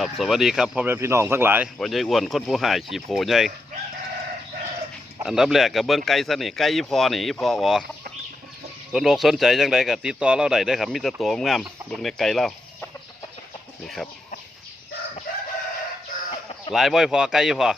ครับสวัสดีครับพ่อแม่พี่น้องทั้งหลายวันยายอ้วนคนผู้หายขี่โพใหญ่อันดับแรกกับเบิ้งไก่ซะนี่ไก่อีพอนี่อีพออ๋อสนอกสนใจจังใดกับติดต่อเราได้ได้อครับมิตรตัวงามเบิ้งในไก่เรานี่ครับ หลายบ่อยพอไก่อีพอ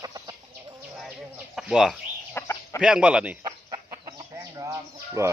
บ่แพงบ่ล่ะนี่แพงดอกบ่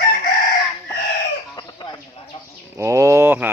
พันหาทุกร้อยนี่แหละครับโอ้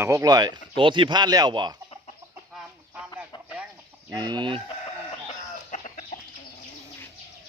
หาหกร้อยตัวที่พลาดแล้วบ่พันพันแล้วก็แพงอืม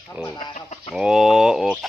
ธรรมดาครับโอ้โอเค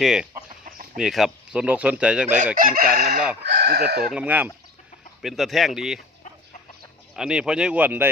นี่ครับสนอกสนใจจังไดก็กินกลางน้ำเล่านี่จะโตงามๆเป็นตะแท่งดี อันนี้พ่อใหญ่อ้วนได้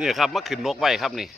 นี่ครับมาขึ้นนกไว้ครับนี่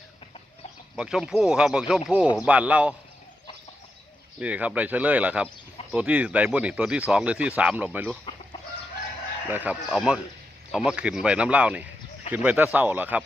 บักชมพู่ครับบักชมพู่บ้านเรานี่ครับได้เฉลยล่ะครับ ตัวที่ใดบุนี่ตัวที่สองหรือที่สามเราไม่รู้ นะครับ เอามาเอามาขึ้นไว้น้ำเล่านี่ขึ้นไว้แตะเศร้าล่ะครับ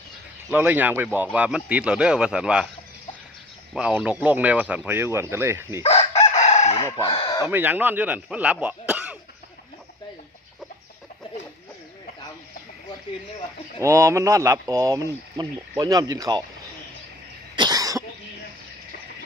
เราเลยยางไปบอกว่ามันติดเราเด้อว่าสันว่ามาเอานกลงในวสันพยอ้วนกันเลยนี่หนีมาพร้อมเอาไม่ยังนอนอยู่นั่นมันหลับบ่ได้มันตื่นนี่วะอ๋อมันนอนหลับอ๋อมันมันบ่ยอมกินข้าว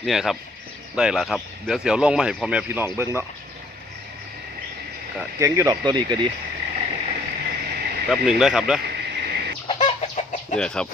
เนี่ยครับได้ละครับ เดี๋ยวเสียวลงมาให้พ่อแม่พี่น้องเบิ่งเนาะเก่งอยู่ดอกตัวนี้ก็ดี แป๊บหนึ่งได้ครับเด้อเนี่ยครับ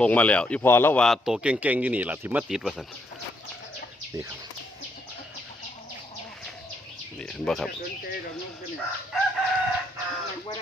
ลงมาแล้ว อีพอแล้วว่าตัวเก่งๆอยู่นี่ล่ะที่มาติดว่าสันนี่ครับนี่เห็นบ่ครับสนใจดอกนุ๊กกันนี่มันบ่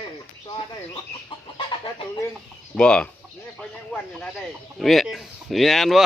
นบ่นี่พญาอ้วนนี่ล่ะได้เนี่ยอันบ่า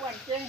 อ้วนเก่ง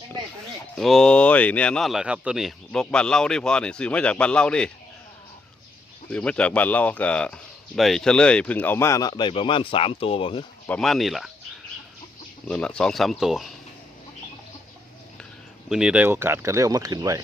จังได้ตัวนี้โอ้ยเนี่ยนอนล่ะครับตัวนี้ดกบ้านเล่าดิพอนี่ซื้อมาจากบ้านเล่าดิ ซื้อมาจากบ้านเล่าก็ได้เฉลยเพึ่งเอามาเนาะได้ประมาณสามตัวบ่ฮึประมาณนี้ล่ะนั่นล่ะสองสามตัวมื้อนี้ได้โอกาสก็เลี้ยวมาขึ้นไว้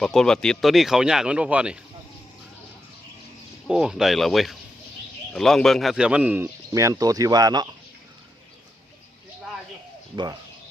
ปรากฏว่าติดตัวนี้เขายากแมันบ่พอนี่โอ้ได้และเว้ยลองเบิ่งฮะเถื่อมันแมนตัวที่ว่าเนาะคิดว่าอยู่บ่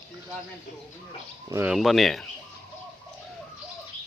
คิดว่าแม่นตัวมันอยู่ดอกเออมันบ่เนี่ย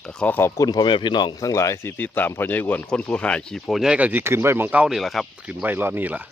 ก็ขอขอบคุณพ่อแม่พี่น้องทั้งหลายที่ติตามพ่อใหญ่อ้วนคนผู้หายขี่โพใหญ่ก็ที่ขึ้นไว้หมองเก้านี่แหละครับขึ้นไว้รอดนี่แหละ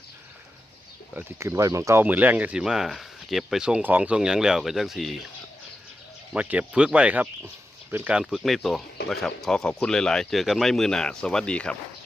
ที่ขึ้นไว้หมองเก้าหมือแรงจังสีมาเก็บไปส่งของส่งยังแล้วก็จังสีมาเก็บฝึกไว้ครับ เป็นการฝึกในตัวนะครับ ขอขอบคุณหลาย ๆ เจอกันไม่มือหนาสวัสดีครับ